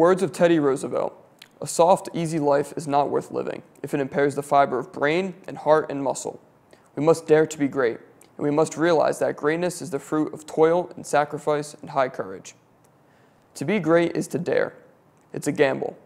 words of Teddy Roosevelt, a soft, easy life is not worth living if it impairs the fiber of brain and heart and muscle. We must dare to be great, and we must realize that greatness is the fruit of toil and sacrifice and high courage. To be great is to dare. It's a gamble,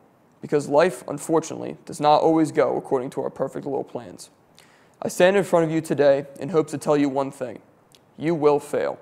because life, unfortunately, does not always go according to our perfect little plans. I stand in front of you today in hopes to tell you one thing you will fail.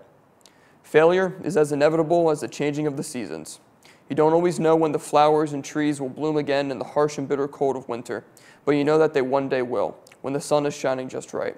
Failure is as inevitable as the changing of the seasons. You don't always know when the flowers and trees will bloom again in the harsh and bitter cold of winter, but you know that they one day will, when the sun is shining just right.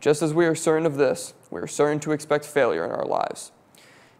Just as we are certain of this, we are certain to expect failure in our lives.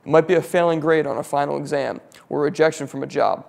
It might be a failing grade on a final exam or rejection from a job.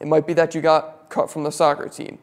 It might be that you got cut from the soccer team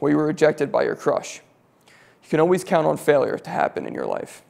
or you were rejected by your crush. You can always count on failure to happen in your life.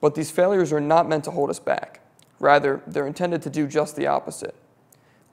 But these failures are not meant to hold us back. Rather, they're intended to do just the opposite.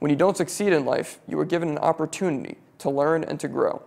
When you don't succeed in life, you are given an opportunity to learn and to grow.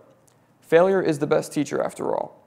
Failure is the best teacher after all.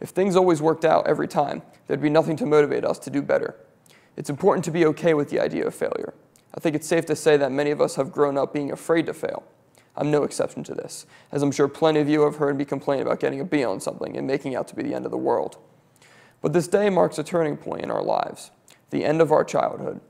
If things always worked out every time, there'd be nothing to motivate us to do better. It's important to be okay with the idea of failure. I think it's safe to say that many of us have grown up being afraid to fail. I'm no exception to this, as I'm sure plenty of you have heard me complain about getting a B on something and making out to be the end of the world. But this day marks a turning point in our lives, the end of our childhood.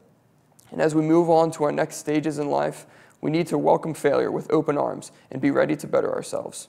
And as we move on to our next stages in life, we need to welcome failure with open arms and be ready to better ourselves.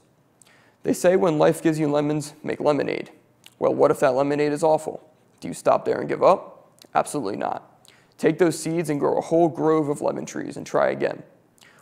They say when life gives you lemons, make lemonade. Well, what if that lemonade is awful? Do you stop there and give up? Absolutely not. Take those seeds and grow a whole grove of lemon trees and try again.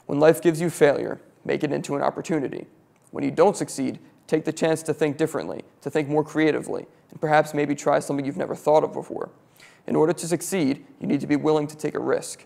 When life gives you failure, make it into an opportunity. When you don't succeed, take the chance to think differently, to think more creatively, and perhaps maybe try something you've never thought of before. In order to succeed, you need to be willing to take a risk.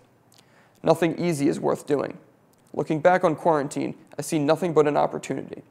Nothing easy is worth doing. Looking back on quarantine, I see nothing but an opportunity.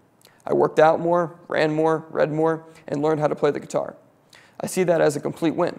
I worked out more, ran more, read more, and learned how to play the guitar. I see that as a complete win.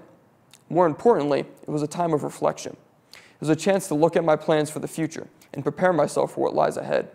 More importantly, it was a time of reflection. It was a chance to look at my plans for the future and prepare myself for what lies ahead.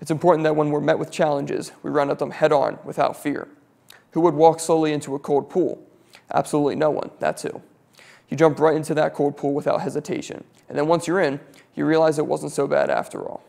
It's important that when we're met with challenges, we run at them head on without fear. Who would walk slowly into a cold pool? Absolutely no one. That's who. You jump right into that cold pool without hesitation. And then once you're in, you realize it wasn't so bad after all.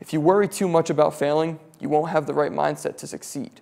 If you worry too much about failing, you won't have the right mindset to succeed.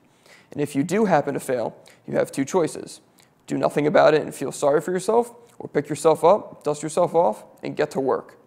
And if you do happen to fail, you have two choices. Do nothing about it and feel sorry for yourself, or pick yourself up, dust yourself off, and get to work.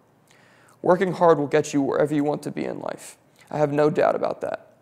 Working hard will get you wherever you want to be in life. I have no doubt about that.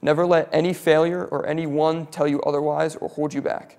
Never let any failure or anyone tell you otherwise or hold you back.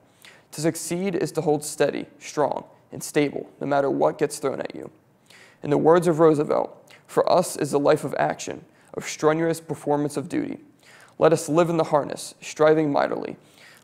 To succeed is to hold steady, strong, and stable, no matter what gets thrown at you. In the words of Roosevelt, for us is a life of action, of strenuous performance of duty. Let us live in the harness, striving mightily.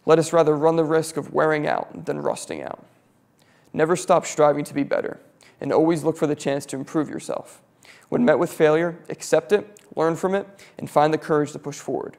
Let us rather run the risk of wearing out than rusting out. Never stop striving to be better, and always look for the chance to improve yourself. When met with failure, accept it, learn from it, and find the courage to push forward.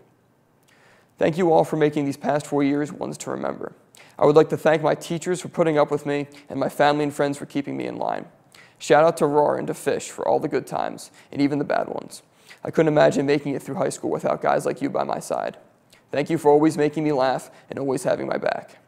Thank you all for making these past four years ones to remember. I would like to thank my teachers for putting up with me and my family and friends for keeping me in line. Shout out to Roar and to Fish for all the good times and even the bad ones. I couldn't imagine making it through high school without guys like you by my side. Thank you for always making me laugh and always having my back.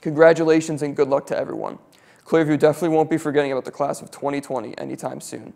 Congratulations and good luck to everyone. Clearview definitely won't be forgetting about the class of 2020 anytime soon.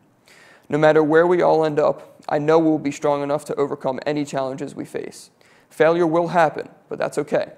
No matter where we all end up, I know we'll be strong enough to overcome any challenges we face. Failure will happen, but that's okay.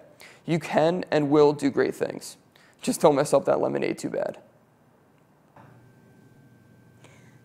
You can and will do great things. Just don't mess up that lemonade too bad.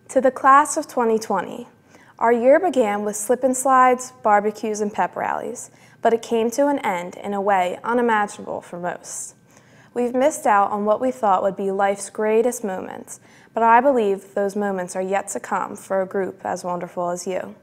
To the class of 2020, our year began with slip and slides, barbecues, and pep rallies, but it came to an end in a way unimaginable for most. We've missed out on what we thought would be life's greatest moments, but I believe those moments are yet to come for a group as wonderful as you.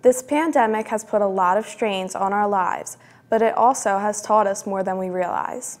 This pandemic has put a lot of strains on our lives, but it also has taught us more than we realize.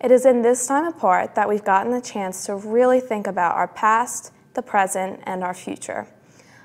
It is in this time apart that we've gotten the chance to really think about our past, the present, and our future.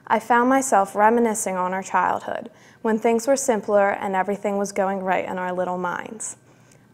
I found myself reminiscing on our childhood, when things were simpler and everything was going right in our little minds.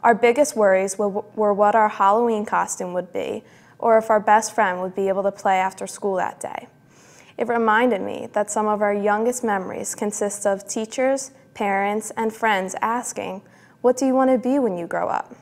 Our biggest worries were what our Halloween costume would be, or if our best friend would be able to play after school that day. It reminded me that some of our youngest memories consist of teachers, parents, and friends asking, What do you want to be when you grow up?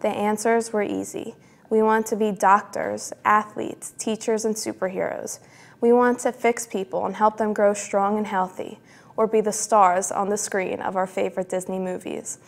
The answers were easy. We want to be doctors, athletes, teachers, and superheroes. We want to fix people and help them grow strong and healthy, or be the stars on the screen of our favorite Disney movies.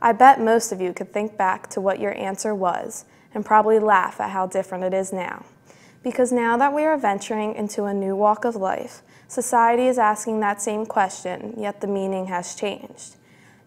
I bet most of you could think back to what your answer was and probably laugh at how different it is now. Because now that we are venturing into a new walk of life, society is asking that same question, yet the meaning has changed.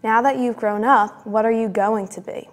Now that you've grown up, what are you going to be?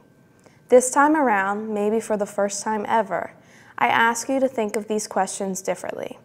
This time around, maybe for the first time ever, I ask you to think of these questions differently.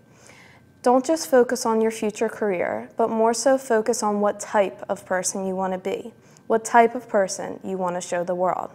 Don't just focus on your future career, but more so focus on what type of person you want to be, what type of person you want to show the world.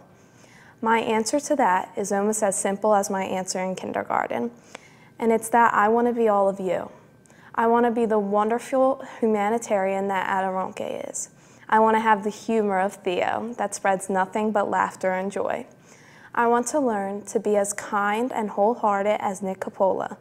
My answer to that is almost as simple as my answer in kindergarten, and it's that I want to be all of you. I want to be the wonderful humanitarian that Aderonke is. I want to have the humor of Theo that spreads nothing but laughter and joy. I want to learn to be as kind and wholehearted as Nick Coppola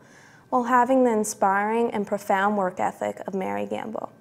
while having the inspiring and profound work ethic of Mary Gamble.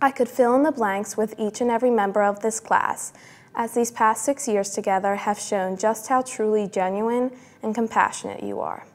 I could fill in the blanks with each and every member of this class, as these past six years together have shown just how truly genuine and compassionate you are.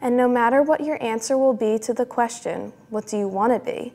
And no matter what your answer will be to the question, what do you want to be?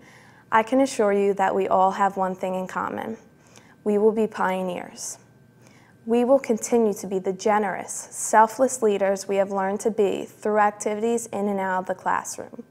I can assure you that we all have one thing in common. We will be pioneers. We will continue to be the generous, selfless leaders we have learned to be through activities in and out of the classroom.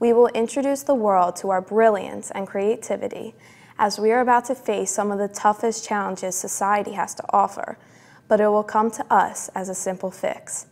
We will introduce the world to our brilliance and creativity as we are about to face some of the toughest challenges society has to offer, but it will come to us as a simple fix.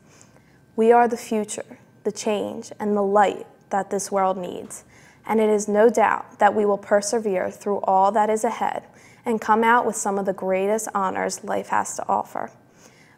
We are the future, the change, and the light that this world needs and it is no doubt that we will persevere through all that is ahead and come out with some of the greatest honors life has to offer.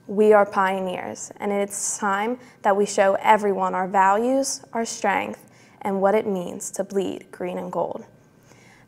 We are pioneers, and it's time that we show everyone our values, our strength, and what it means to bleed green and gold.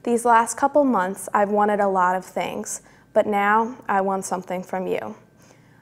These last couple months, I've wanted a lot of things, but now I want something from you.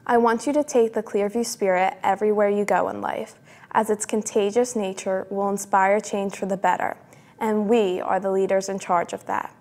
I want you to take the Clearview spirit everywhere you go in life, as its contagious nature will inspire change for the better and we are the leaders in charge of that.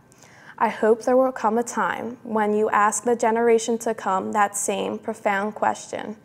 I hope there will come a time when you ask the generation to come that same profound question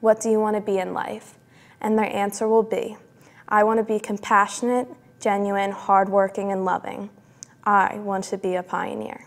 What do you want to be in life? And their answer will be I want to be compassionate, genuine, hardworking, and loving. I want to be a pioneer.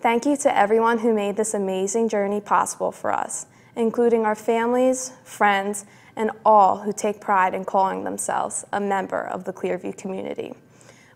Thank you to everyone who made this amazing journey possible for us, including our families, friends, and all who take pride in calling themselves a member of the Clearview community.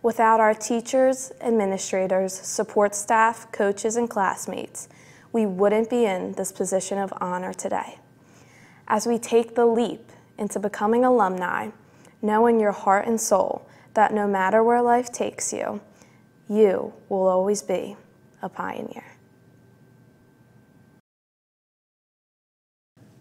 Without our teachers, administrators, support staff, coaches, and classmates, we wouldn't be in this position of honor today. As we take the leap into becoming alumni, know in your heart and soul that no matter where life takes you, you will always be a pioneer.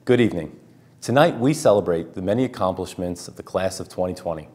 Good evening. Tonight, we celebrate the many accomplishments of the class of 2020.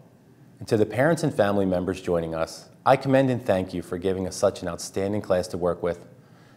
And to the parents and family members joining us, I commend and thank you for giving us such an outstanding class to work with.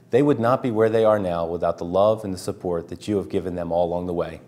They would not be where they are now without the love and the support that you have given them all along the way.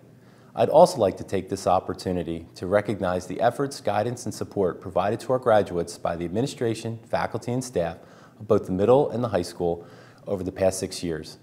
I'd also like to take this opportunity to recognize the efforts, guidance, and support provided to our graduates by the administration, faculty, and staff of both the middle and the high school over the past six years.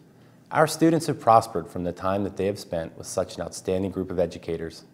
Our students have prospered from the time that they have spent with such an outstanding group of educators.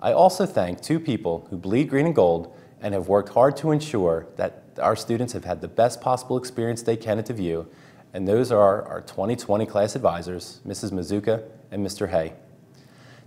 I also thank two people who bleed green and gold and have worked hard to ensure that our students have had the best possible experience they can at the VUE, and those are our 2020 class advisors, Mrs. Mazuka and Mr. Hay.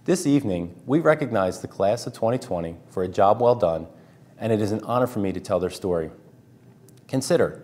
This evening, we recognize the class of 2020 for a job well done, and it is an honor for me to tell their story. Consider,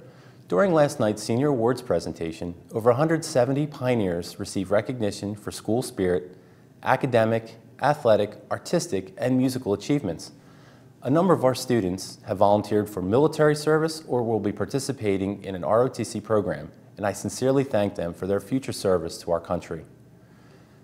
during last night's Senior Awards presentation, over 170 pioneers received recognition for school spirit, academic, athletic, artistic, and musical achievements. A number of our students have volunteered for military service or will be participating in an ROTC program, and I sincerely thank them for their future service to our country.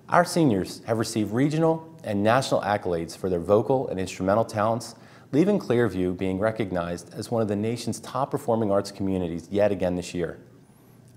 Our seniors have received regional and national accolades for their vocal and instrumental talents leaving Clearview being recognized as one of the nation's top performing arts communities yet again this year.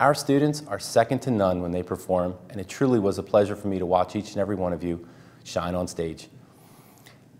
Our students are second to none when they perform, and it truly was a pleasure for me to watch each and every one of you shine on stage.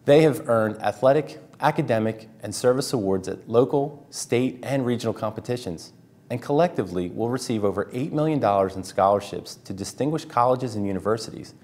They have earned athletic, academic, and service awards at local, state, and regional competitions, and collectively will receive over $8 million in scholarships to distinguished colleges and universities,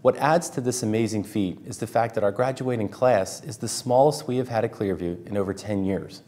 What adds to this amazing feat is the fact that our graduating class is the smallest we have had at Clearview in over 10 years.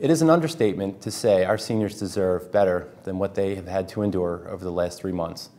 It is an understatement to say our seniors deserve better than what they have had to endure over the last three months.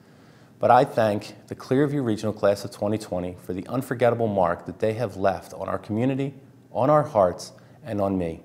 But I thank the Clearview Regional Class of 2020 for the unforgettable mark that they have left on our community, on our hearts, and on me.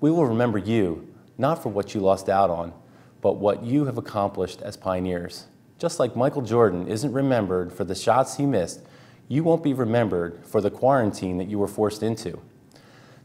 We will remember you, not for what you lost out on, but what you have accomplished as pioneers. Just like Michael Jordan isn't remembered for the shots he missed, you won't be remembered for the quarantine that you were forced into.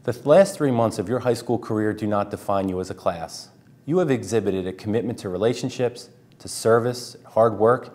The last three months of your high school career do not define you as a class. You have exhibited a commitment to relationships, to service, hard work,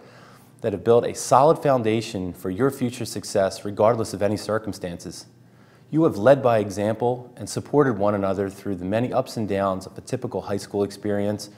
that have built a solid foundation for your future success regardless of any circumstances. You have led by example and supported one another through the many ups and downs of a typical high school experience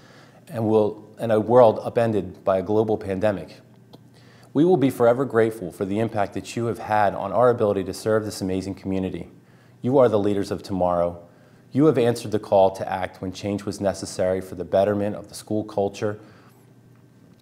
and will in a world upended by a global pandemic. We will be forever grateful for the impact that you have had on our ability to serve this amazing community. You are the leaders of tomorrow. You have answered the call to act when change was necessary for the betterment of the school culture,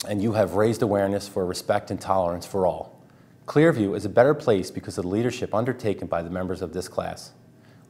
and you have raised awareness for respect and tolerance for all. Clearview is a better place because of the leadership undertaken by the members of this class.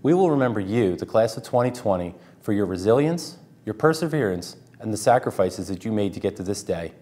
We will remember you, the class of 2020, for your resilience, your perseverance, and the sacrifices that you made to get to this day.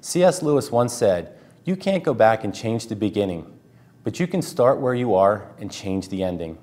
C.S. Lewis once said, You can't go back and change the beginning, but you can start where you are and change the ending.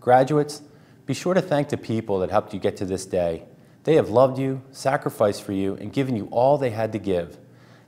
Graduates, be sure to thank the people that helped you get to this day. They have loved you, sacrificed for you, and given you all they had to give.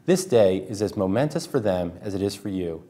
This day is as momentous for them as it is for you.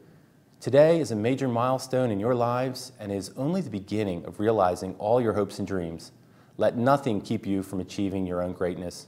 Today is a major milestone in your lives and is only the beginning of realizing all your hopes and dreams. Let nothing keep you from achieving your own greatness.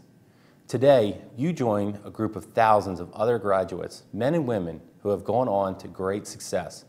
Today, you join a group of thousands of other graduates, men and women, who have gone on to great success,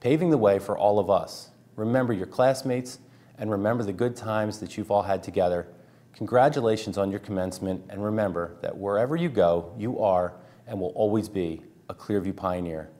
paving the way for all of us. Remember your classmates and remember the good times that you've all had together. Congratulations on your commencement, and remember that wherever you go, you are and will always be a Clearview pioneer.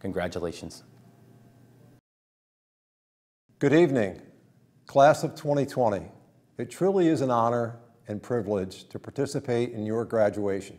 Congratulations. Good evening, class of 2020. It truly is an honor and privilege to participate in your graduation.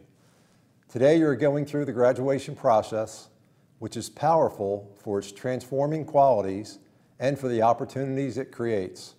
Today you're going through the graduation process, which is powerful for its transforming qualities and for the opportunities it creates.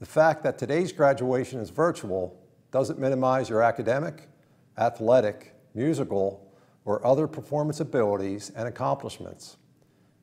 The fact that today's graduation is virtual doesn't minimize your academic, athletic, musical, or other performance abilities and accomplishments.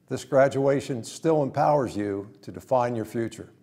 This graduation still empowers you to define your future.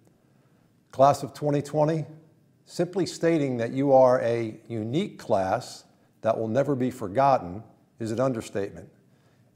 Class of 2020, Simply stating that you are a unique class that will never be forgotten is an understatement.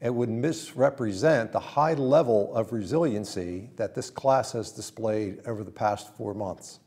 It would misrepresent the high level of resiliency that this class has displayed over the past four months.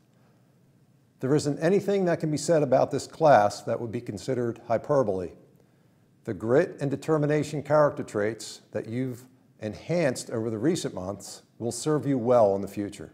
There isn't anything that can be said about this class that would be considered hyperbole. The grit and determination character traits that you've enhanced over the recent months will serve you well in the future.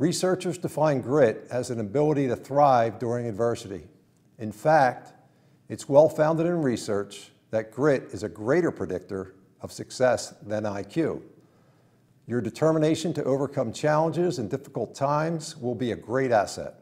Researchers define grit as an ability to thrive during adversity. In fact, it's well founded in research that grit is a greater predictor of success than IQ. Your determination to overcome challenges and difficult times will be a great asset.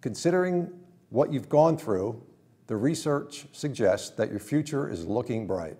Considering what you've gone through, the research suggests that your future is looking bright.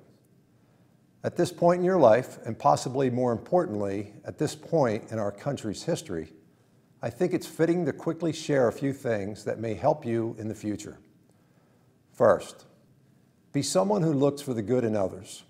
At this point in your life, and possibly more importantly, at this point in our country's history, I think it's fitting to quickly share a few things that may help you in the future. First, be someone who looks for the good in others.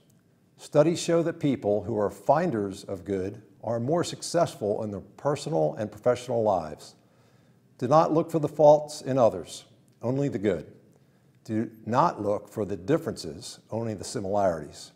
Studies show that people who are finders of good are more successful in their personal and professional lives. Do not look for the faults in others, only the good. Do not look for the differences, only the similarities.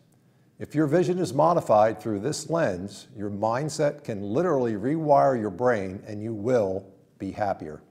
If your vision is modified through this lens, your mindset can literally rewire your brain and you will be happier.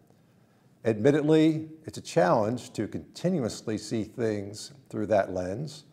Admittedly, it's a challenge to continuously see things through that lens,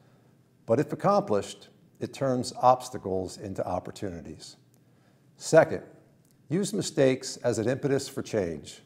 but if accomplished, it turns obstacles into opportunities. Second, use mistakes as an impetus for change.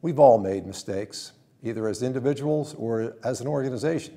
We've all made mistakes, either as individuals or as an organization.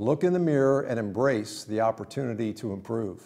Look in the mirror and embrace the opportunity to improve.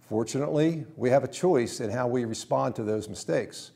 Fortunately, we have a choice in how we respond to those mistakes.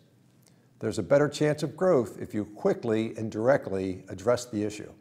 There's a better chance of growth if you quickly and directly address the issue.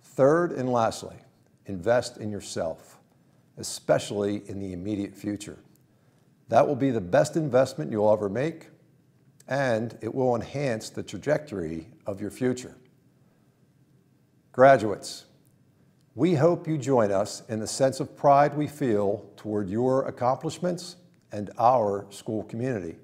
Third and lastly, invest in yourself, especially in the immediate future. That will be the best investment you'll ever make, and it will enhance the trajectory of your future. Graduates, we hope you join us in the sense of pride we feel toward your accomplishments and our school community.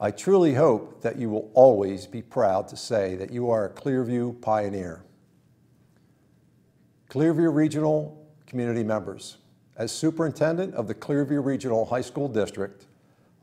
I truly hope that you will always be proud to say that you are a Clearview pioneer. Clearview Regional community members, as superintendent of the Clearview Regional High School District,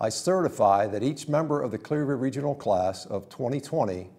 I certify that each member of the Clearview Regional class of 2020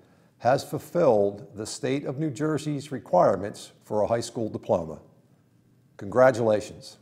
has fulfilled the state of New Jersey's requirements for a high school diploma. Congratulations.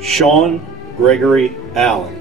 Sean Gregory Allen.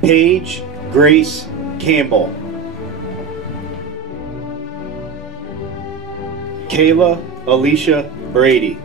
Paige Grace Campbell. Kayla Alicia Brady.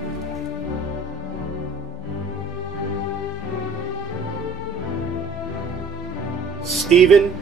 Stephen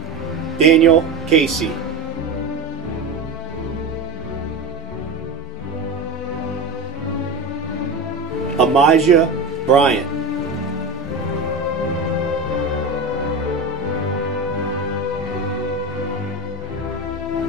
Daniel Casey. Amijah Bryant.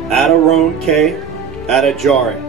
Aderonke Adajare.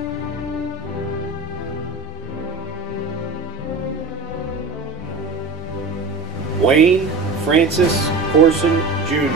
Wayne Francis Corson Jr.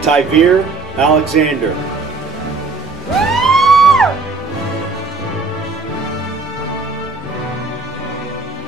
Tyvere Alexander.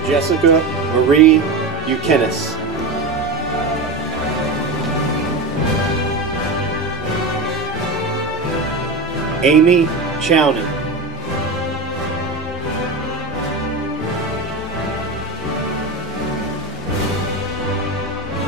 Jessica Marie Eukenis. Amy Chowning.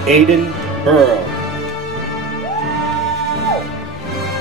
Aiden Burrow.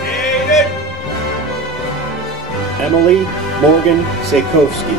Aiden. Emily Morgan Sakowski.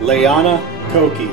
Leanna Koki.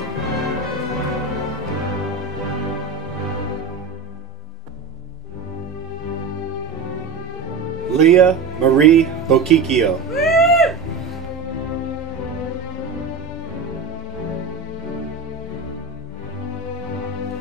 Leah Marie Bokikio.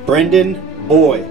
Brendan Boy.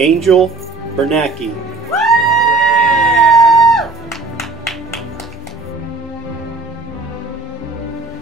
Angel Bernacki.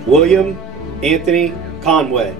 William Anthony Conway.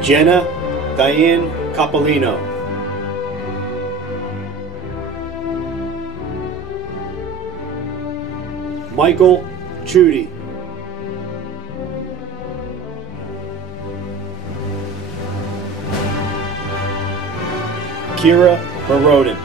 Jenna Diane Capolino. Michael Chudy. Kira Baroden.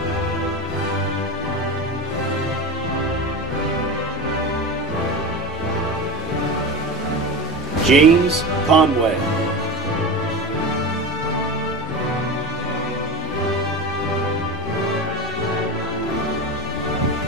James Conway.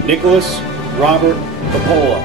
Nicholas Robert Capola.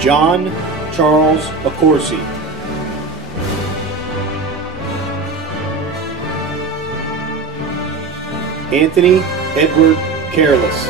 John Charles Accorsi. Anthony Edward Careless.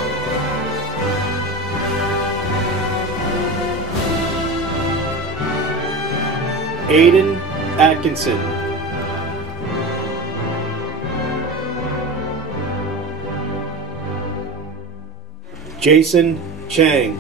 Aiden Atkinson. Jason Chang.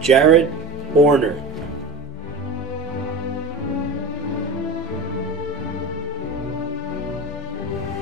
Jared Horner.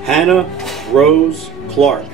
Hannah Rose Clark.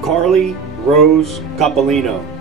Carly Rose Capolino.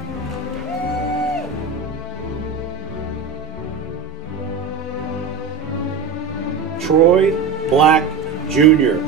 Troy Black Jr.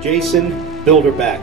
Jason Bilderback.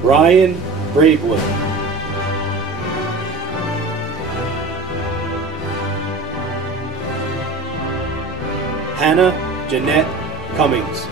Ryan Bravewood. Hannah Jeanette Cummings.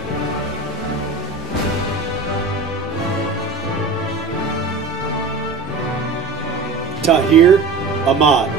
Tahir Ahmad.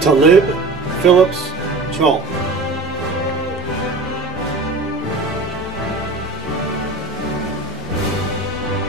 Talib Phillips Chalk.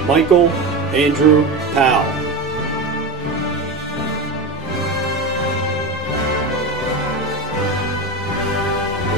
Michael Andrew Powell.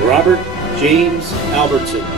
Robert James Albertson.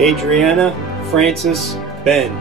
Adriana Francis Ben.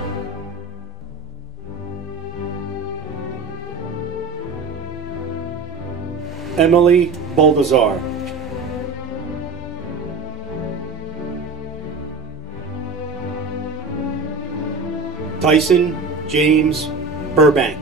Emily Baldazar. Tyson James Burbank.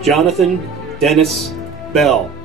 Jonathan Dennis Bell.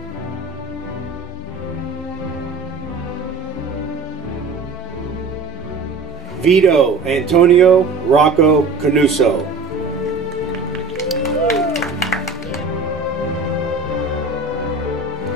Vito Antonio Rocco Canuso.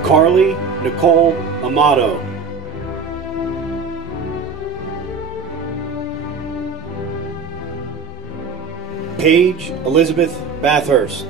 Carly Nicole Amato. Paige Elizabeth Bathurst.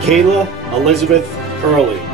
Kayla Elizabeth Curley.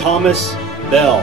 Thomas Bell.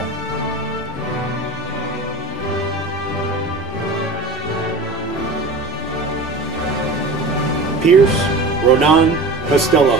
Pierce Ronan Costello.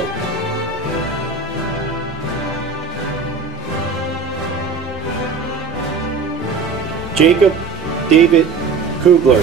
Jacob David Kugler.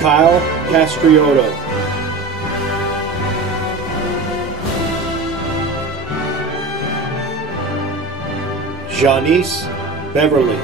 Kyle Castriotto. Janice Beverly.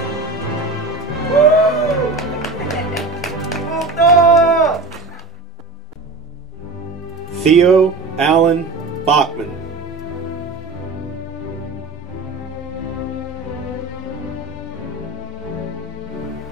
Theo Allen Bachman.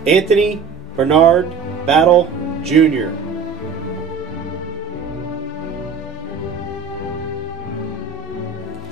Anthony Bernard Battle Jr.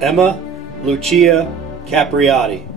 Emma Lucia Capriati.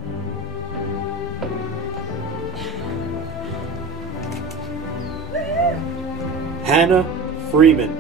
Hannah Freeman.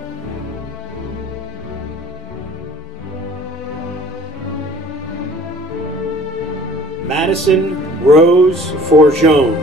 Madison Rose Forjone.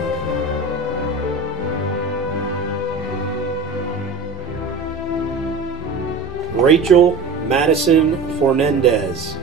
Rachel Madison Fernandez.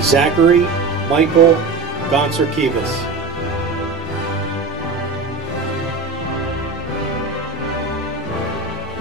Zachary Michael Gonserkivas.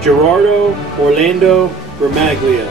Gerardo Orlando Gramaglia.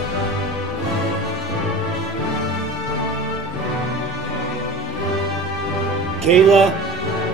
Kayla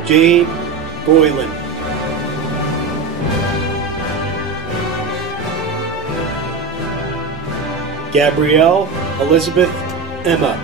Jade Boylan. Gabrielle Elizabeth Emma.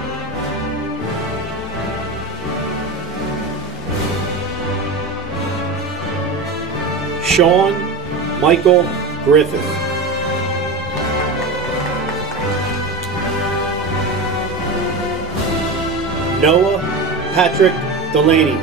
Sean Michael Griffith. Noah Patrick Delaney.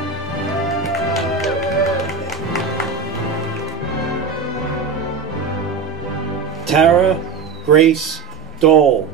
Tara Grace Dole.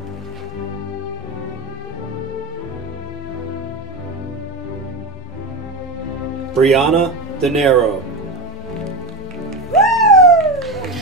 Brianna De Niro.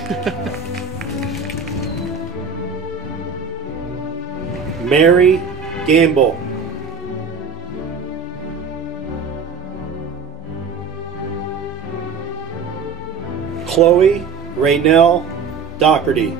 Mary Gamble. Chloe Raynell Doherty.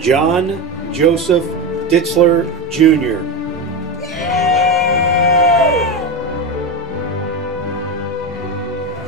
John Joseph Ditzler Jr.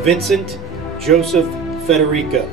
Vincent Joseph Federico.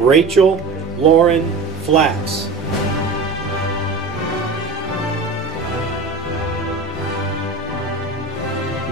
Rachel Lauren Flax.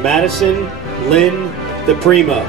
Madison Lynn DePrima.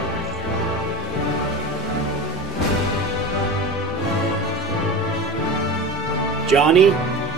Johnny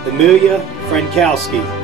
Amelia Frankowski.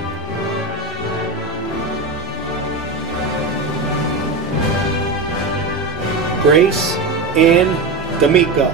Grace and D'Amica.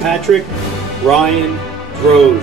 Patrick Ryan Rose.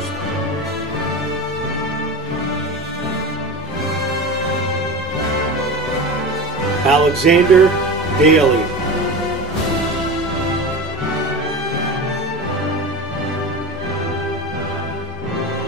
Alexander Daly.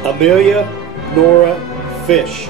Amelia Nora Fish.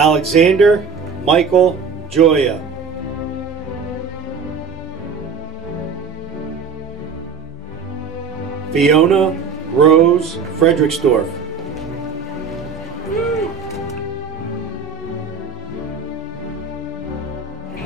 Alexander Michael Joya. Fiona Rose Fredericksdorf.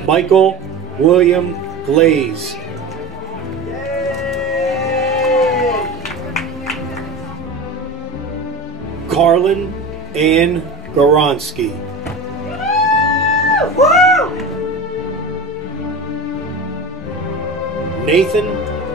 Michael William Glaze. Carlin Ann Goronsky. Nathan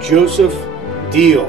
Joseph Deal.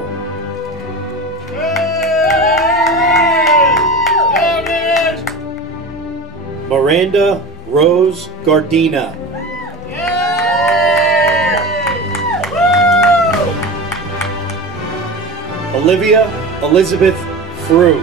Miranda Rose Gardina. Olivia Elizabeth Frew.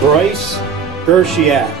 Bryce Gershiak.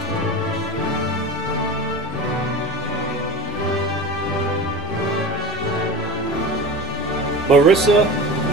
Marissa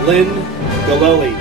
Lynn Galelli.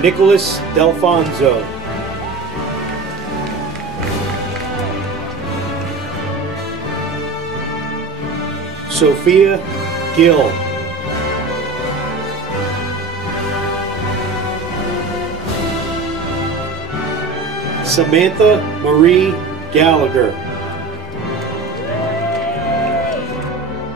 Nicholas Delfonso. Sophia Gill. Samantha Marie Gallagher.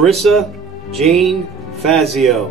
Marissa Jane Fazio.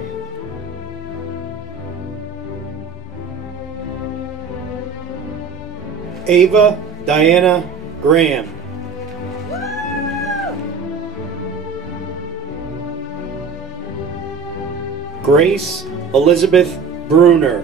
Ava Diana Graham. Grace Elizabeth Bruner.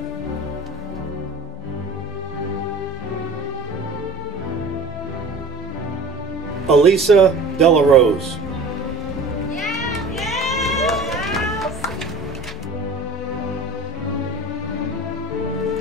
Elisa Delarose.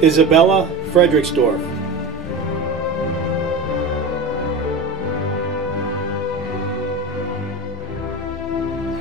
Isabella Fredericksdorf.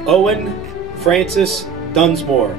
Owen Francis Dunsmore.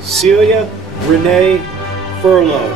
Celia Renee Furlow.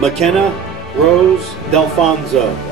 McKenna Rose Delfonso.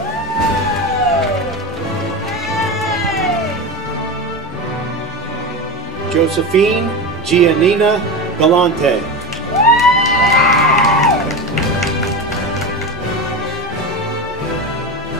Josephine Giannina Galante.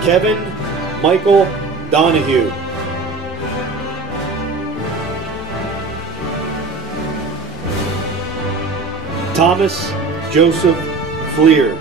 Kevin Michael Donahue. Thomas Joseph Fleer.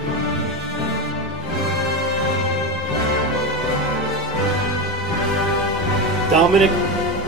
Dominic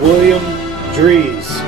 William Dries.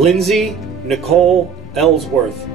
Lindsay Nicole Ellsworth.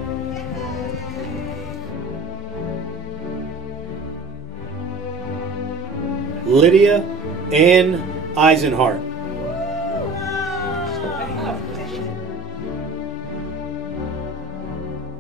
Lydia Ann Eisenhart.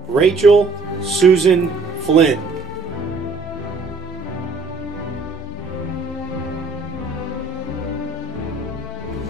Rachel Susan Flynn.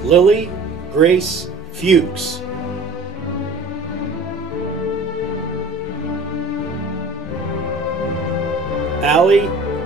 Lily Grace Fuchs.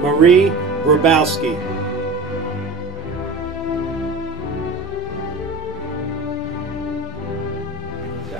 Marie Grabowski.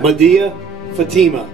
Medea Fatima.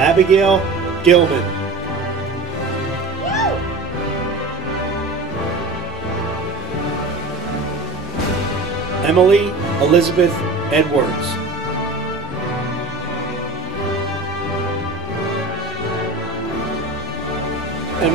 Abigail Gilman. Emily Elizabeth Edwards.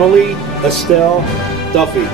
Emily Estelle Duffy.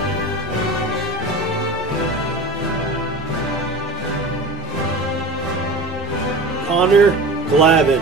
Connor Glavin.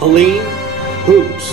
Helene Hoops.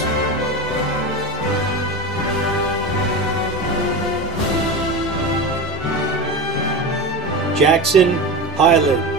Jackson Highland.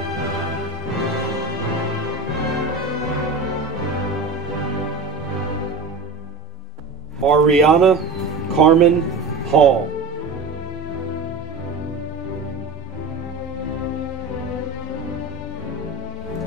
Ariana Carmen Hall.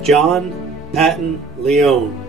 John Patton Leone.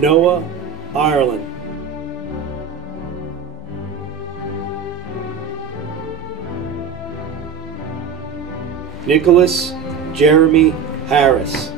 Noah Ireland. Nicholas Jeremy Harris.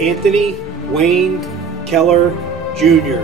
Anthony Wayne Keller Jr.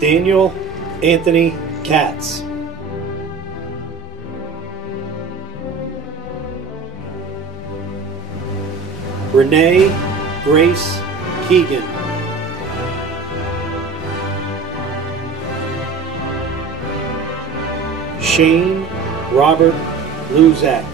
Daniel Anthony Katz. Renee Grace Keegan. Shane Robert Luzak.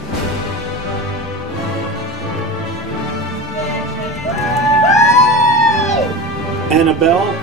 Annabelle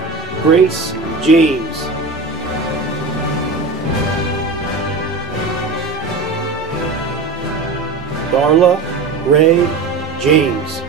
Grace James. Darla Ray James.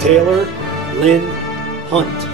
Taylor Lynn Hunt.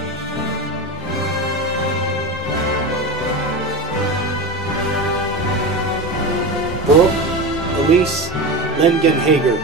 Elise Lengenhager.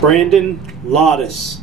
Brandon Lottis.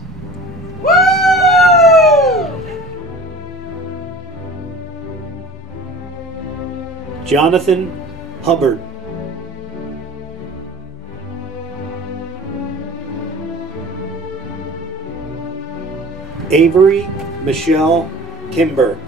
Jonathan Hubbard. Avery Michelle Kimber.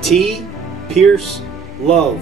T. Pierce Love.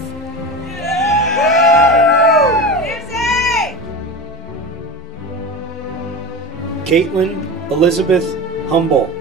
Caitlin Elizabeth Humble.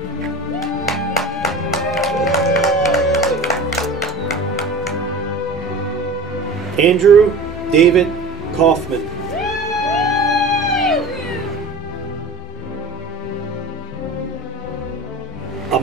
Andrew David Kaufman.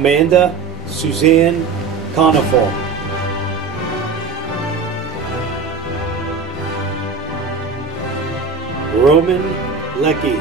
Amanda Suzanne Conifal. Roman Lecky.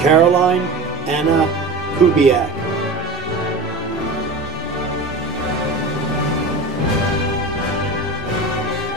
Caroline Anna Kubiak.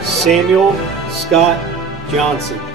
Samuel Scott Johnson.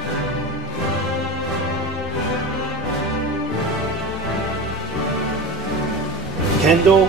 Kendall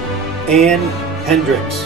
Ann Hendricks.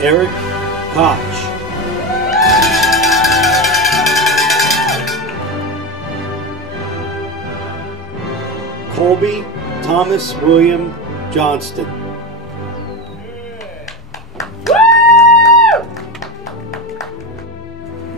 Eric Koch. Colby Thomas William Johnston.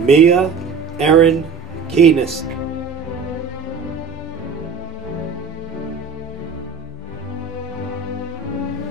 Mia Aaron Keenest.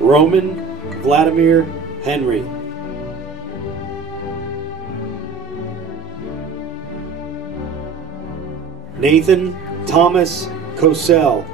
Roman Vladimir Henry. Nathan Thomas Cosell.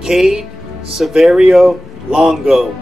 Cade Severio Longo.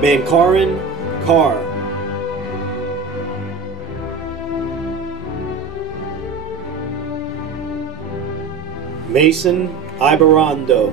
Mankaran Carr. Mason Ibarando.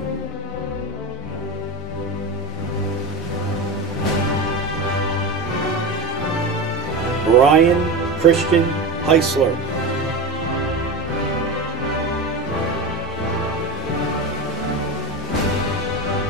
Brian Christian Heisler.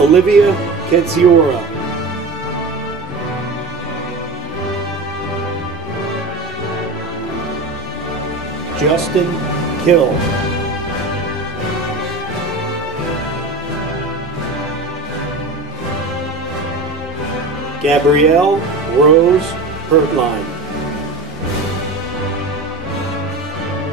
Olivia Ketziora. Justin Kill. Gabrielle Rose Hertline.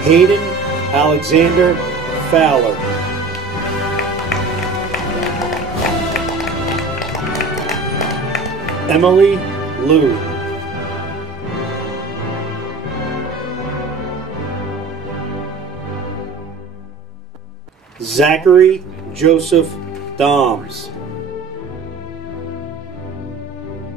Hayden Alexander Fowler. Emily Liu. Zachary Joseph Doms.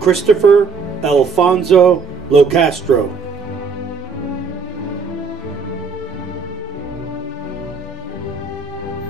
Christopher Alfonso Locastro.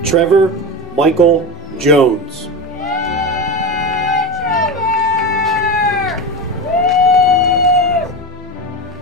Trevor Michael Jones.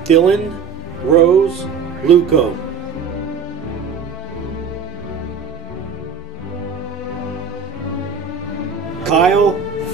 Dylan Rose Luco.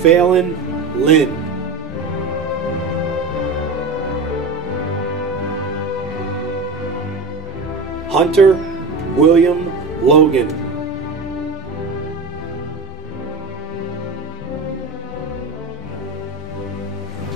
Phelan Lynn. Hunter William Logan.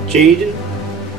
Jaden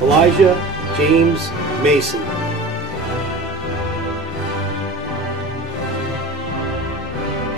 Elijah James Mason.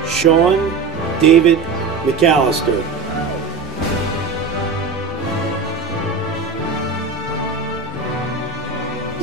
Sean David McAllister.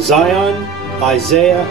Zion Isaiah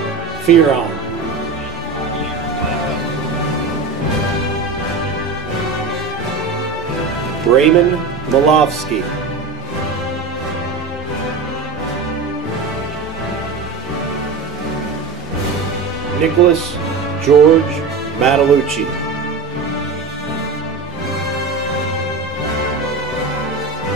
Fearon. Raymond Malofsky. Nicholas George Matalucci.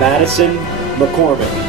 Madison McCormick.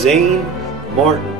Zane Martin.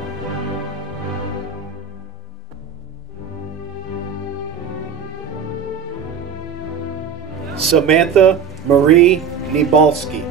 Samantha Marie Nibalski.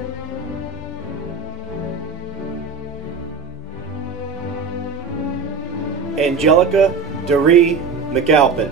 Angelica Doree McAlpin.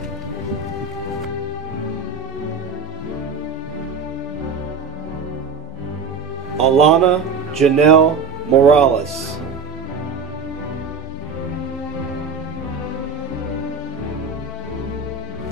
Alana Janelle Morales.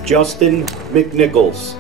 Justin McNichols.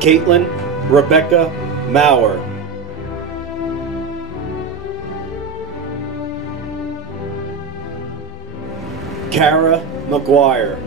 Caitlin Rebecca Maurer. Kara McGuire.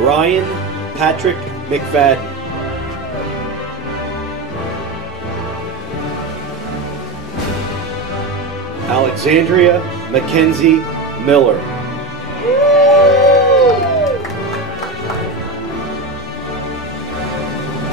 Ryan Patrick McFadden. Alexandria Mackenzie Miller.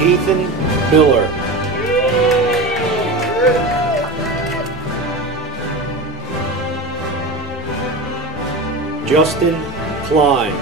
Ethan Miller. Justin Klein.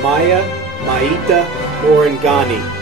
Maya Maita Orangani.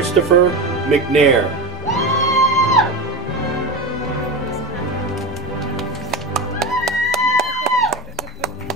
Christopher McNair.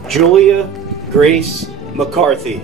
Julia Grace McCarthy.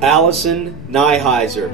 Allison Nyheiser.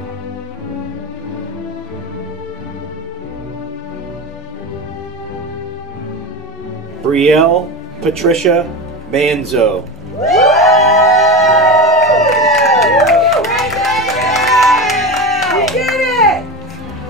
Brielle Patricia Manzo.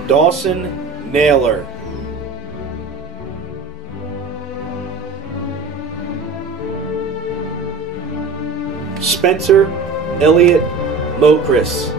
Dawson Naylor. Spencer Elliott Mokris.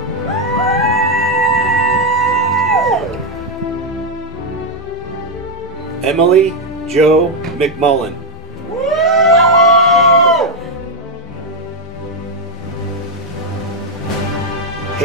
Emily Joe McMullen.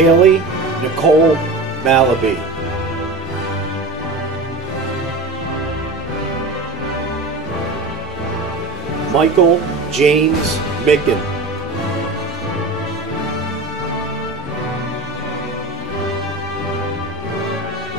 Haley Nicole Malaby. Michael James Micken.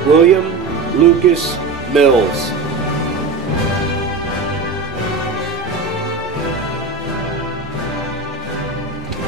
William Lucas Mills.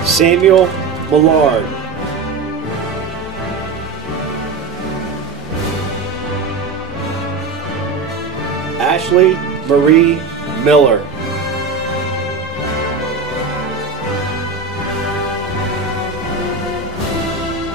Samuel Millard. Ashley Marie Miller.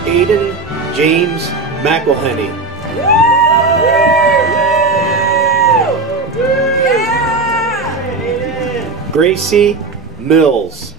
Aiden James McElhenney. Gracie Mills.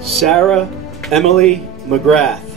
Sarah Emily McGrath.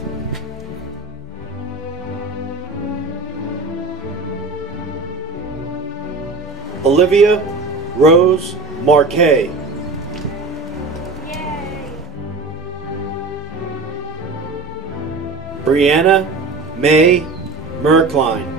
Olivia Rose Marquet. Brianna May Merkline.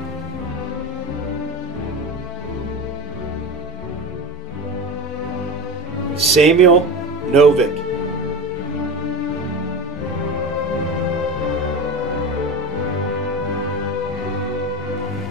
Samuel Novick.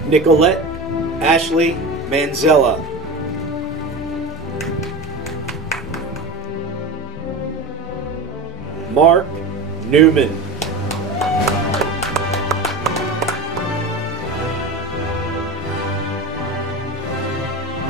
Nicolette Ashley Manzella. Mark Newman.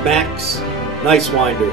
Max Nicewinder.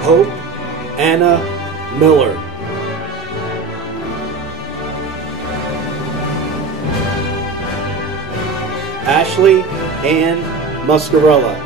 Hope Anna Miller. Ashley Ann Muscarella.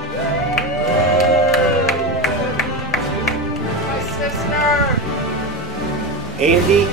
My sister. Andy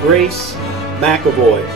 Grace McAvoy.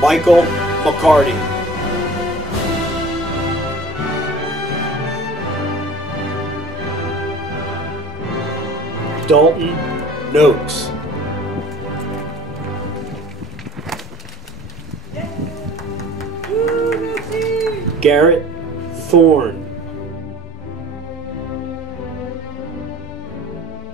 Michael McCarty. Dalton Noakes. Garrett Thorne.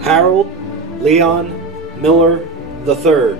Harold Leon Miller III.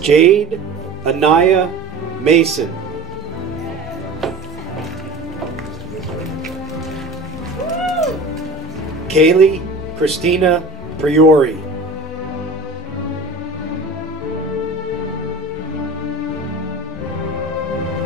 Jade Anaya Mason. Kaylee Christina Priori.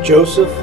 Joseph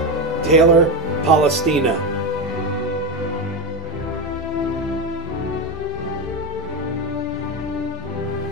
Taylor Palestina.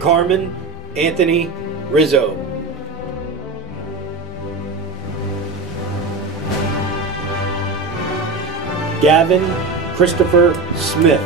Carmen Anthony Rizzo. Gavin Christopher Smith.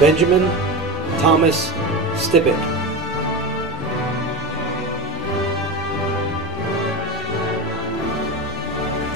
Benjamin Thomas Stippick.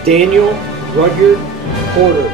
Daniel Rudyard Porter.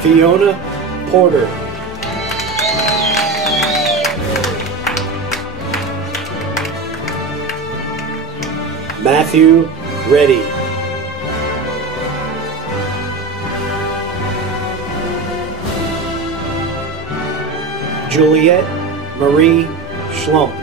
Fiona Porter. Matthew Reddy. Juliet Marie Schlump.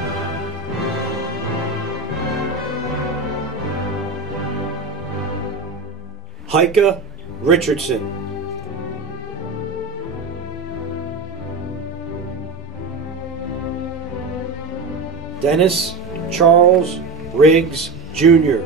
Heike Richardson. Dennis Charles Riggs Jr.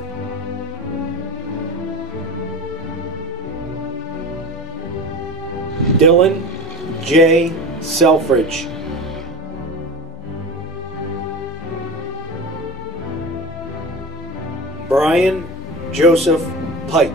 Dylan J. Selfridge. Joseph Pike.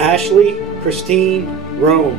Ashley Christine Rome.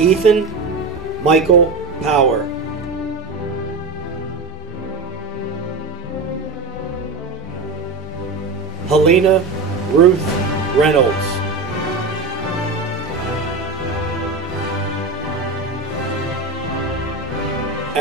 Ethan Michael Power. Helena Ruth Reynolds.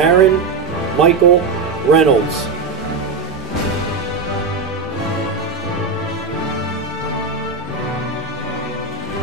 Aaron Michael Reynolds.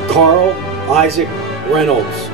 Carl Isaac Reynolds.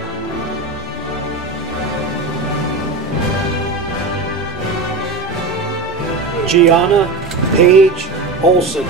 Gianna Paige Olson.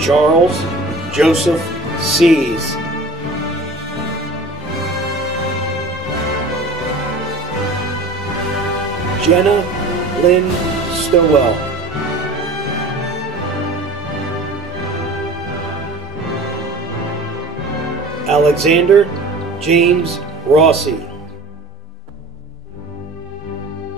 Charles Joseph Sees. Jenna Lynn Stowell. Alexander James Rossi.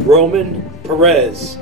Roman Perez.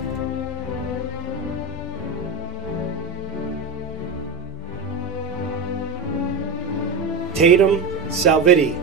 Tatum Salviti.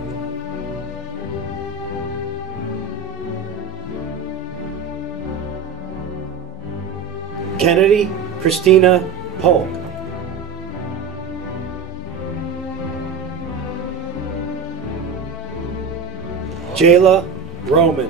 Kennedy Christina Polk. Jayla Roman.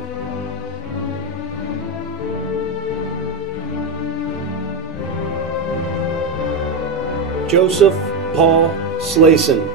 Joseph Paul Slayson.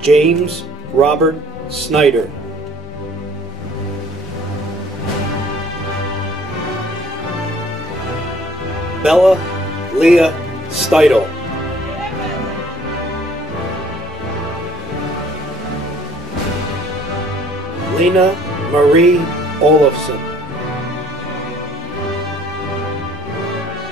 James Robert Snyder. Bella Leah Steidel. Lena Marie Olofsson.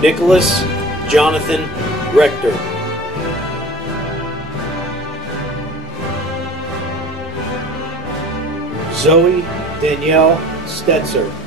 Nicholas Jonathan Rector. Zoe Danielle Stetzer.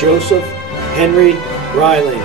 Joseph Henry Ryling.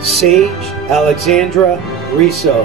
Sage Alexandra Riso.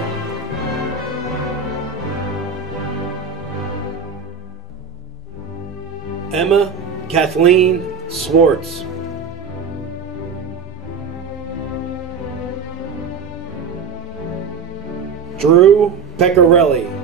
Emma Kathleen Swartz. Drew Pecorelli.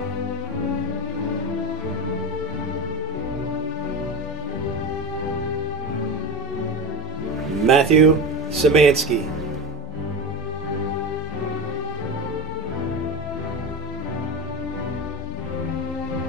Matthew Samansky.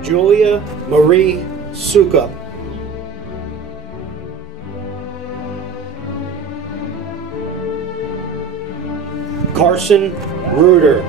Julia Marie Suka. Carson Reuter.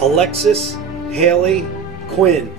Alexis Haley Quinn.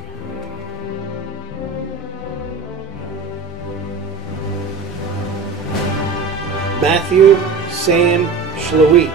Matthew Sam Schleweet.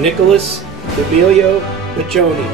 Nicholas Emilio Piccioni.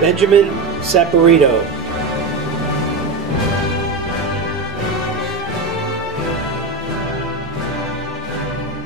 Benjamin Saporito.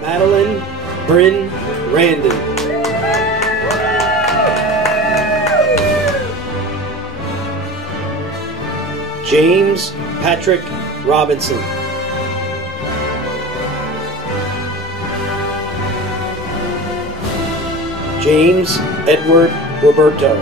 Madeline Bryn Randon. James Patrick Robinson. James Edward Roberto.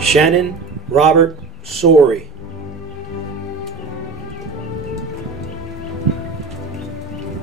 Shannon Robert Sorey.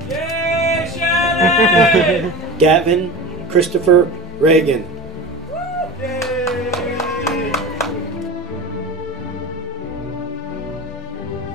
Gavin Christopher Reagan.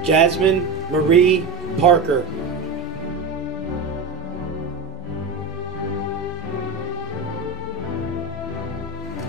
Jasmine Marie Parker.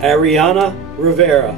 Ariana Rivera.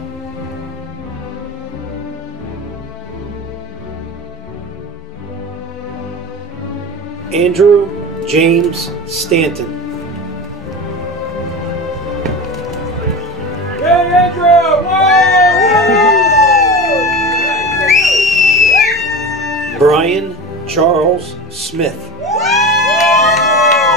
Andrew James Stanton.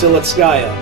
Katerina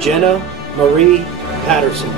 Jenna Marie Patterson.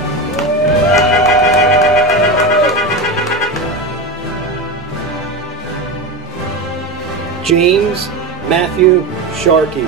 James Matthew Sharkey.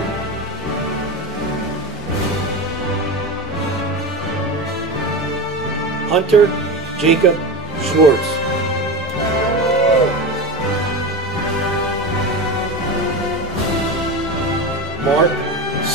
Hunter Jacob Schwartz.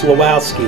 Slowowski.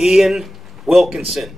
Ian Wilkinson.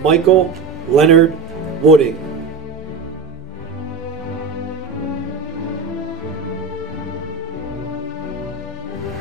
Michael Leonard Wooding.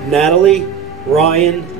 Natalie Ryan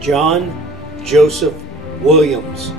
John Joseph Williams.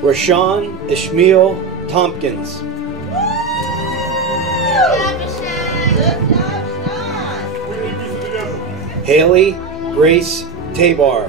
Rashawn Ishmael Tompkins. Haley Grace Tabar.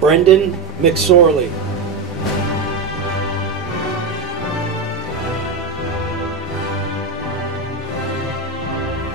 Brendan McSorley.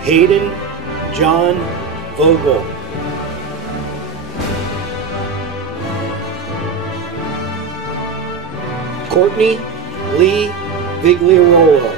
Hayden John Vogel. Courtney Lee Vigliarolo.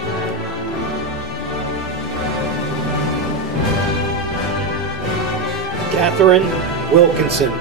Catherine Wilkinson.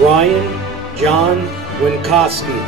Ryan John Winkowski.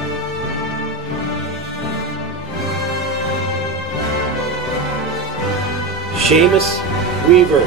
Seamus Weaver.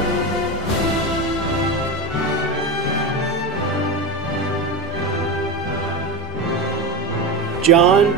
John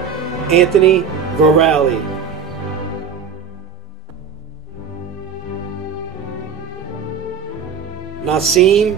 Anthony Varali. Nasim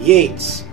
Yates.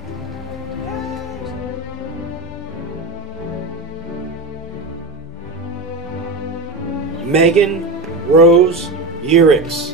Megan Rose Urix.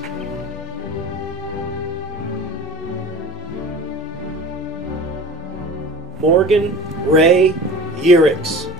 Morgan Ray Urix.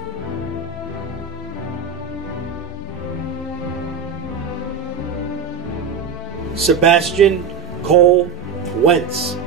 Sebastian Cole Wentz.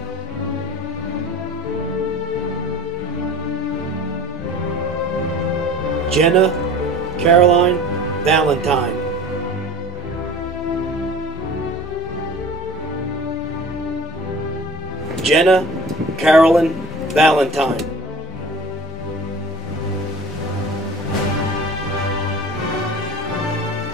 Jenna Caroline Valentine. Jenna Carolyn Valentine.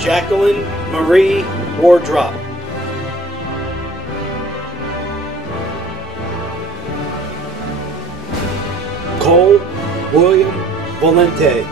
Jacqueline Marie Wardrop. Cole William Valente.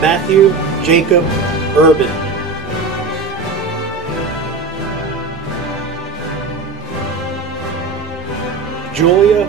Matthew Jacob Urban. Julia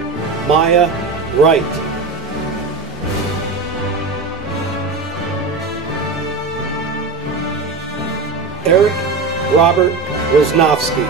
Maya Wright. Eric Robert Wisnowski.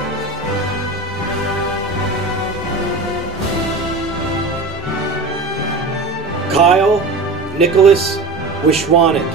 Kyle Nicholas Wishwanik.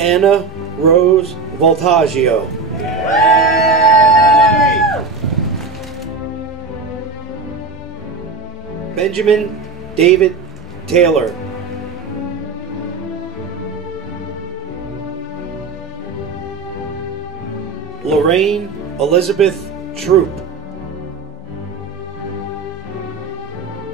Anna Rose Voltaggio. Benjamin David Taylor. Lorraine Elizabeth Troop.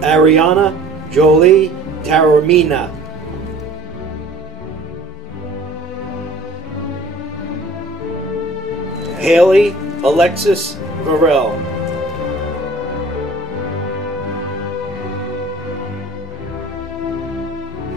Ariana Jolie Taramina. Haley Alexis Varel.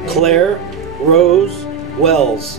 Claire Rose Wells.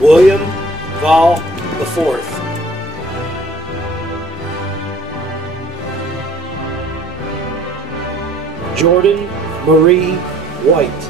William Val the Fourth. Jordan Marie White.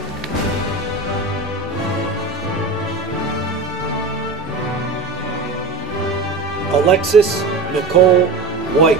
Alexis Nicole White.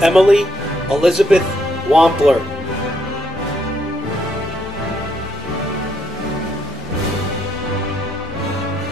Emily Elizabeth Wampler.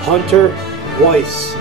Hunter Weiss.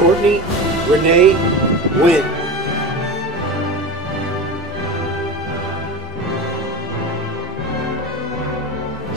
Courtney Renee Wynn.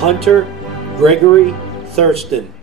Hunter Gregory Thurston.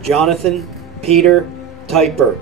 Jonathan Peter Typer.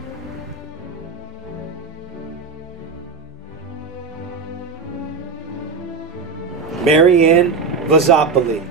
Marianne Vazopoli.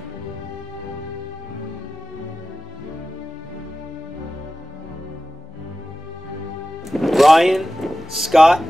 Ryan Scott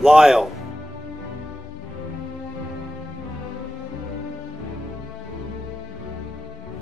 Lyle.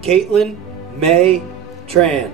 Caitlin May Tran.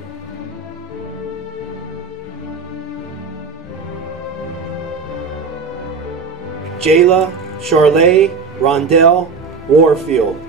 Jayla Charlay Rondell Warfield.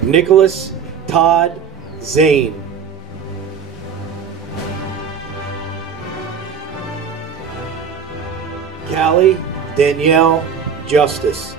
Nicholas Todd Zane. Callie Danielle Justice.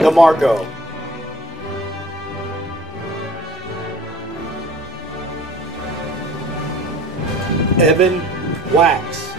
DeMarco. Evan Wax.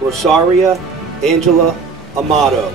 Rosaria Angela Amato.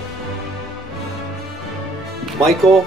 Michael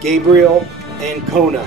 Gabriel Ancona.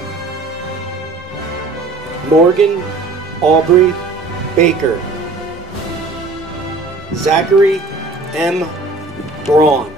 Morgan Aubrey Baker. Zachary M. Braun.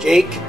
Jake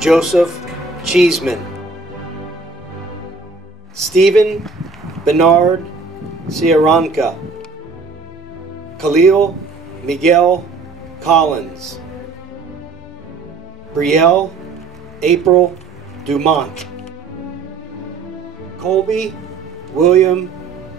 Joseph Cheeseman. Stephen Bernard Ciaranca. Khalil Miguel Collins. Brielle April Dumont. Colby William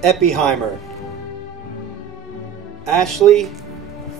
Eppiheimer. Ashley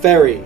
Ferry.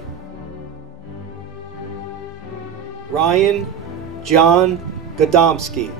Ryan John Godomsky.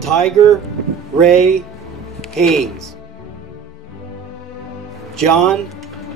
Tiger Ray Haynes. John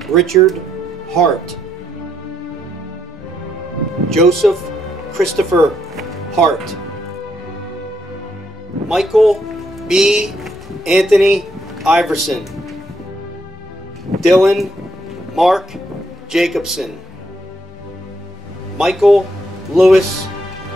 Richard Hart. Joseph Christopher Hart. Michael B. Anthony Iverson. Dylan Mark Jacobson. Michael Lewis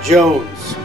Jones.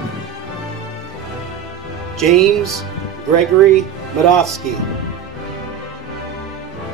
James Gregory Madowski.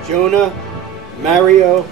Jonah Mario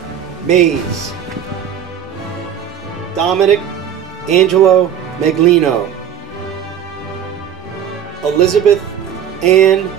Mays. Dominic Angelo Meglino. Elizabeth Ann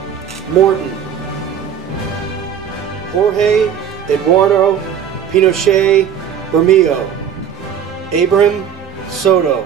Morton. Jorge Eduardo Pinochet Bermeo. Abram, Soto.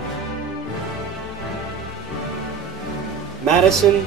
Madison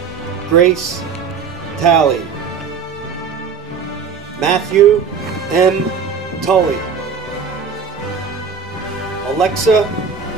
Grace Talley. Matthew M. Tully. Alexa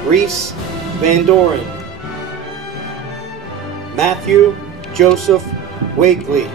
Reese Van Doren. Matthew Joseph Wakely.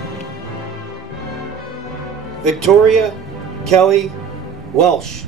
Victoria Kelly Welsh.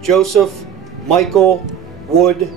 Joseph Michael Wood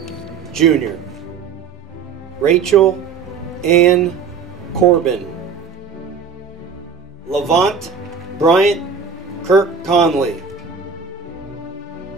Jr. Rachel Ann Corbin. Levant Bryant Kirk Conley.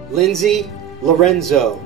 Lindsay Lorenzo.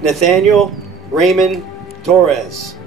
Nathaniel Raymond Torres.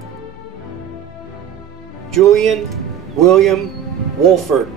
Julian William Wolford.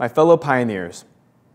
My fellow pioneers,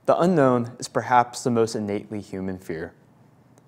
the unknown is perhaps the most innately human fear.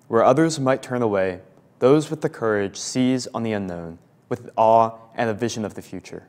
Where others might turn away, those with the courage seize on the unknown with awe and a vision of the future.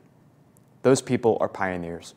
those people are pioneers.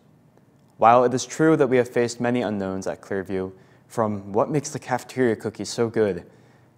While it is true that we have faced many unknowns at Clearview, from what makes the cafeteria cookies so good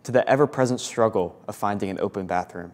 to the ever present struggle of finding an open bathroom,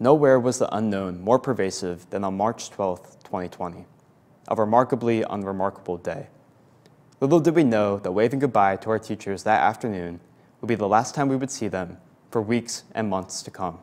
nowhere was the unknown more pervasive than on March 12, 2020, a remarkably unremarkable day. Little did we know that waving goodbye to our teachers that afternoon would be the last time we would see them for weeks and months to come.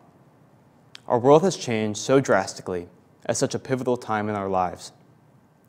Our world has changed so drastically at such a pivotal time in our lives.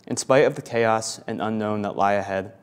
In spite of the chaos and unknown that lie ahead,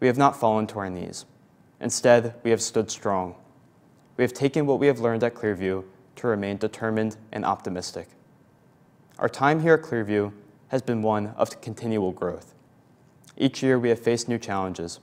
we have not fallen to our knees. Instead, we have stood strong. We have taken what we have learned at Clearview to remain determined and optimistic. Our time here at Clearview has been one of continual growth. Each year, we have faced new challenges.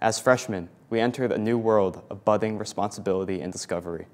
As freshmen, we entered a new world of budding responsibility and discovery.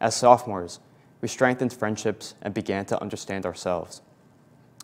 As sophomores, we strengthened friendships and began to understand ourselves.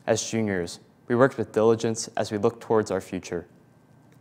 As juniors, we worked with diligence as we looked towards our future.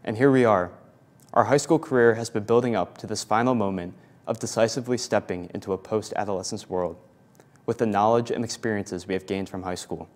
And here we are. Our high school career has been building up to this final moment of decisively stepping into a post adolescence world with the knowledge and experiences we have gained from high school.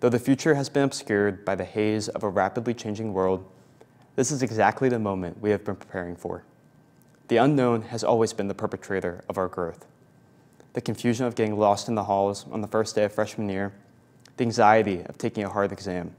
Though the future has been obscured by the haze of a rapidly changing world, this is exactly the moment we have been preparing for. The unknown has always been the perpetrator of our growth. The confusion of getting lost in the halls on the first day of freshman year, the anxiety of taking a hard exam,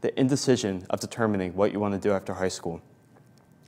the indecision of determining what you want to do after high school.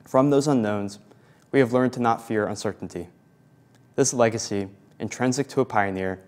From those unknowns, we have learned to not fear uncertainty. This legacy, intrinsic to a pioneer,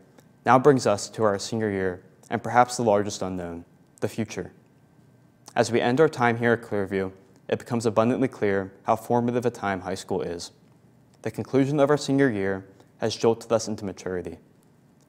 now brings us to our senior year and perhaps the largest unknown, the future. As we end our time here at Clearview, it becomes abundantly clear how formative a time high school is. The conclusion of our senior year has jolted us into maturity.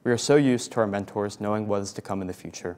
We are so used to our mentors knowing what is to come in the future.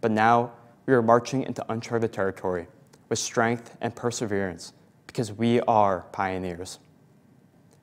But now we are marching into uncharted territory with strength and perseverance because we are pioneers.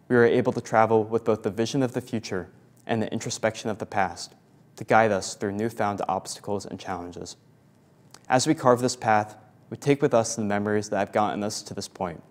We are able to travel with both the vision of the future and the introspection of the past to guide us through newfound obstacles and challenges. As we carve this path, we take with us the memories that have gotten us to this point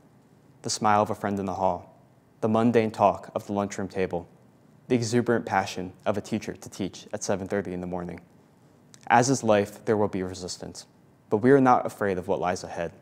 the smile of a friend in the hall, the mundane talk of the lunchroom table, the exuberant passion of a teacher to teach at 7:30 in the morning. As is life, there will be resistance, but we are not afraid of what lies ahead.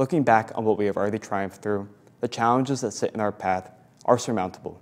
Looking back on what we have already triumphed through, the challenges that sit in our path are surmountable,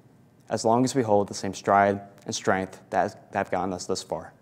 as long as we hold the same stride and strength that, have gotten us this far.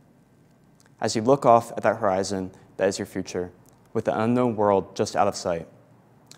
As you look off at that horizon that is your future, with the unknown world just out of sight,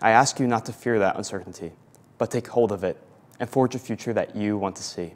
I ask you not to fear that uncertainty, but take hold of it and forge a future that you want to see.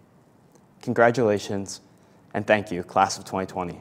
Congratulations, and thank you, Class of 2020.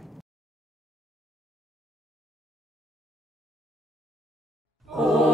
To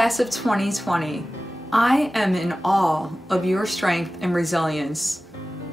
class of 2020, I am in awe of your strength and resilience.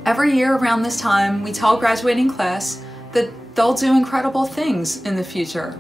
Every year around this time, we tell graduating class that they'll do incredible things in the future.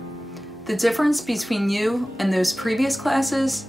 The difference between you and those previous classes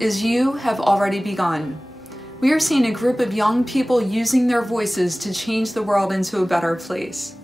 is you have already begun. We are seeing a group of young people using their voices to change the world into a better place.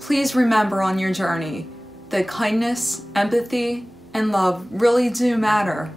Please remember on your journey that kindness, empathy, and love really do matter.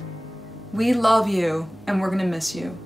We love you and we're going to miss you.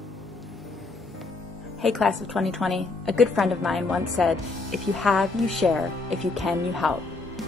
Hey, class of 2020. A good friend of mine once said, If you have, you share. If you can, you help.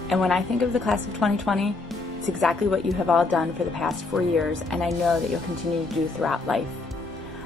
And when I think of the class of 2020, it's exactly what you have all done for the past four years, and I know that you'll continue to do throughout life.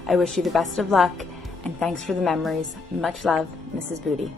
I wish you the best of luck, and thanks for the memories. Much love, Mrs. Booty.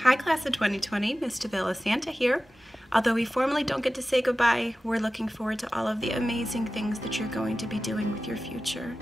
Hi, class of 2020. Miss Davila Santa here. Although we formally don't get to say goodbye, we're looking forward to all of the amazing things that you're going to be doing with your future.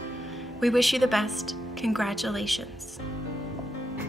We wish you the best. Congratulations.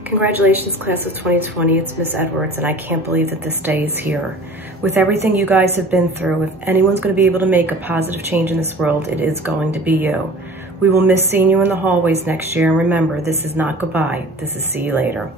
Congratulations, class of 2020. It's Miss Edwards, and I can't believe that this day is here. With everything you guys have been through, if anyone's going to be able to make a positive change in this world, it is going to be you. We will miss seeing you in the hallways next year, and remember, this is not goodbye. This is see you later.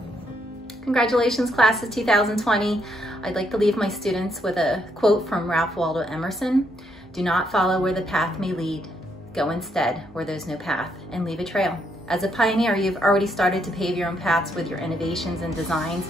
Congratulations, class of 2020. I'd like to leave my students with a quote from Ralph Waldo Emerson. Do not follow where the path may lead. Go instead where there's no path and leave a trail. As a pioneer, you've already started to pave your own paths with your innovations and designs.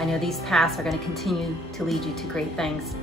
I know these paths are going to continue to lead you to great things.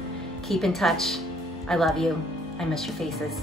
Keep in touch. I love you. I miss your faces.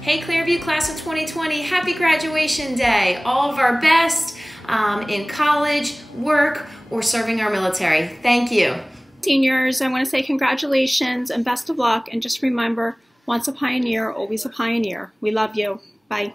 Hey Clearview Class of 2020, happy graduation day. All of our best um, in college, work, or serving our military. Thank you. Seniors, I want to say congratulations and best of luck. And just remember, once a pioneer, always a pioneer. We love you. Bye.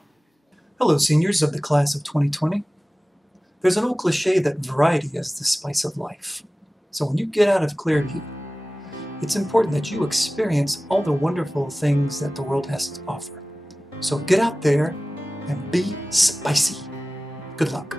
Hello, seniors of the class of 2020. There's an old cliche that variety is the spice of life. So when you get out of Clearview, it's important that you experience all the wonderful things that the world has to offer. So get out there and be spicy. Good luck.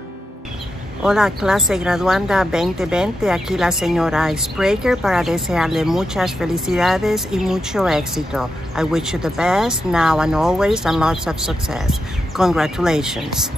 Hola clase graduanda 2020, aquí la señora Spraker para desearle muchas felicidades y mucho éxito. I wish you the best now and always and lots of success. Congratulations.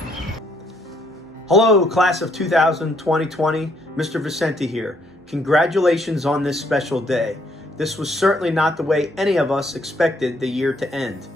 Hello class of 2020, Mr. Vicente here. Congratulations on this special day. This was certainly not the way any of us expected the year to end.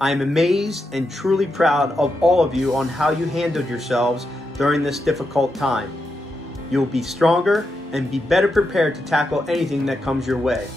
I am amazed and truly proud of all of you on how you handled yourselves during this difficult time. You'll be stronger and be better prepared to tackle anything that comes your way.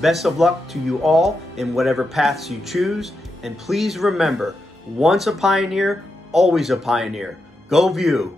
Best of luck to you all in whatever paths you choose, and please remember once a pioneer, always a pioneer. Go View!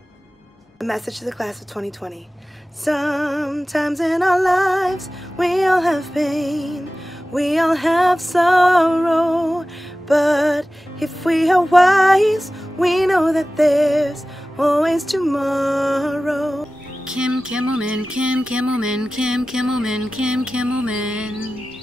A message to the class of 2020. Sometimes in our lives, we all have pain, we all have sorrow. But if we are wise, we know that there's always tomorrow. Kim Kimmelman, Kim Kimmelman, Kim Kimmelman, Kim Kimmelman.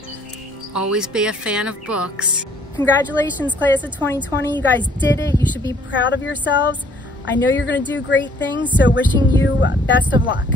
Always be a fan of books. Congratulations, class of 2020. You guys did it. You should be proud of yourselves. I know you're going to do great things, so wishing you best of luck.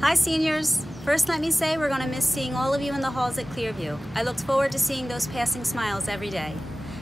Hi, seniors. First, let me say we're going to miss seeing all of you in the halls at Clearview. I look forward to seeing those passing smiles every day.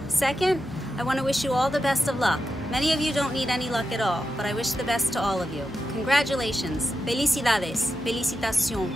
Second, I want to wish you all the best of luck. Many of you don't need any luck at all, but I wish the best to all of you. Congratulations. Felicidades. Felicitación.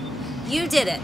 You did it.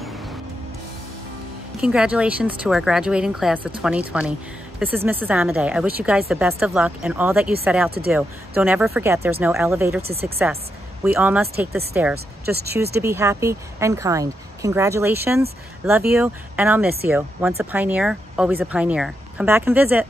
Congratulations to our graduating class of 2020. This is Mrs. Amadei. I wish you guys the best of luck in all that you set out to do. Don't ever forget there's no elevator to success. We all must take the stairs. Just choose to be happy and kind. Congratulations, love you, and I'll miss you. Once a pioneer, always a pioneer. Come back and visit.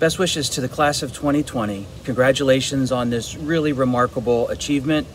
Best wishes to the class of 2020. Congratulations on this really remarkable achievement.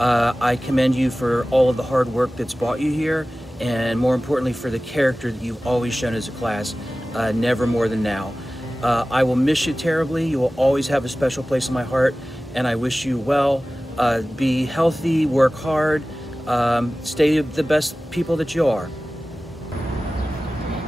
Uh, I commend you for all of the hard work that's brought you here, and more importantly, for the character that you've always shown as a class, uh, never more than now. Uh, I will miss you terribly. You will always have a special place in my heart, and I wish you well. Uh, be healthy, work hard, um, stay the best people that you are.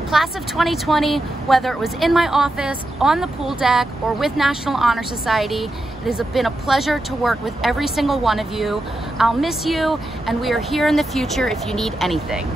Class of 2020, whether it was in my office, on the pool deck, or with National Honor Society, it has been a pleasure to work with every single one of you. I'll miss you, and we are here in the future if you need anything.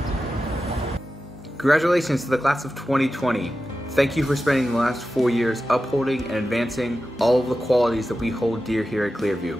Congratulations to the class of 2020. Thank you for spending the last four years upholding and advancing all of the qualities that we hold dear here at Clearview.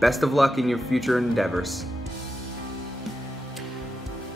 Best of luck in your future endeavors.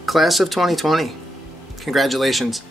Class of 2020, congratulations.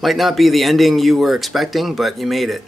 Might not be the ending you were expecting, but you made it.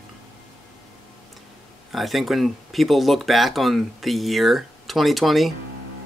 I think when people look back on the year 2020,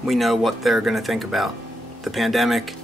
we know what they're going to think about. The pandemic,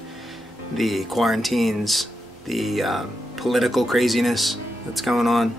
the quarantines, the um, political craziness that's going on.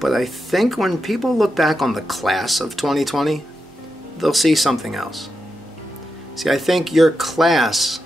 But I think when people look back on the class of 2020, they'll see something else. See, I think your class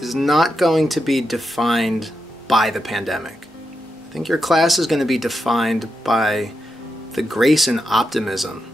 is not going to be defined by the pandemic. I think your class is going to be defined by the grace and optimism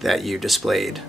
that you displayed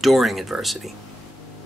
during adversity.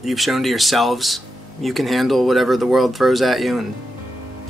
you've shown to yourselves you can handle whatever the world throws at you, and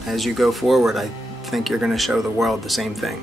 as you go forward, I think you're going to show the world the same thing.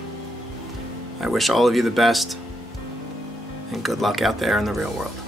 I wish all of you the best, and good luck out there in the real world.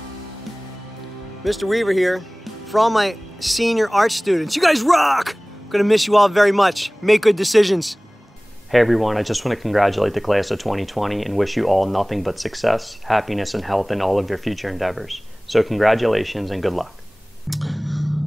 Mr. Weaver here. For all my senior art students, you guys rock! I'm gonna miss you all very much. Make good decisions. Hey everyone, I just want to congratulate the class of 2020 and wish you all nothing but success, happiness, and health in all of your future endeavors. So, congratulations and good luck.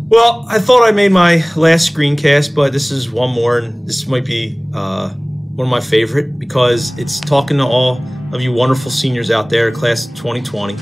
Well, I thought I made my last screencast, but this is one more, and this might be uh, one of my favorite because it's talking to all of you wonderful seniors out there, class of 2020.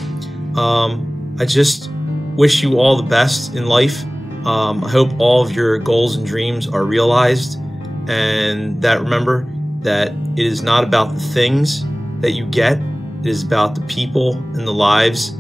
Um, I just wish you all the best in life. Um, I hope all of your goals and dreams are realized, and that remember that it is not about the things that you get, it is about the people and the lives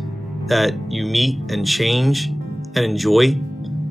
that you meet and change and enjoy.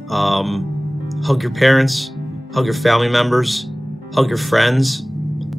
Um, hug your parents, hug your family members, hug your friends,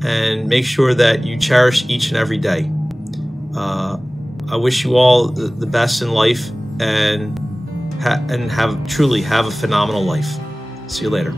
and make sure that you cherish each and every day. Uh, I wish you all the, the best in life and ha- and have truly have a phenomenal life. See you later.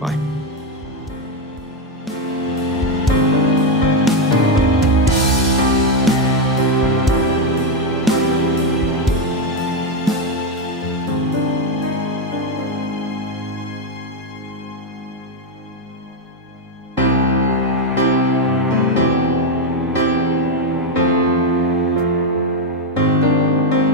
Bye.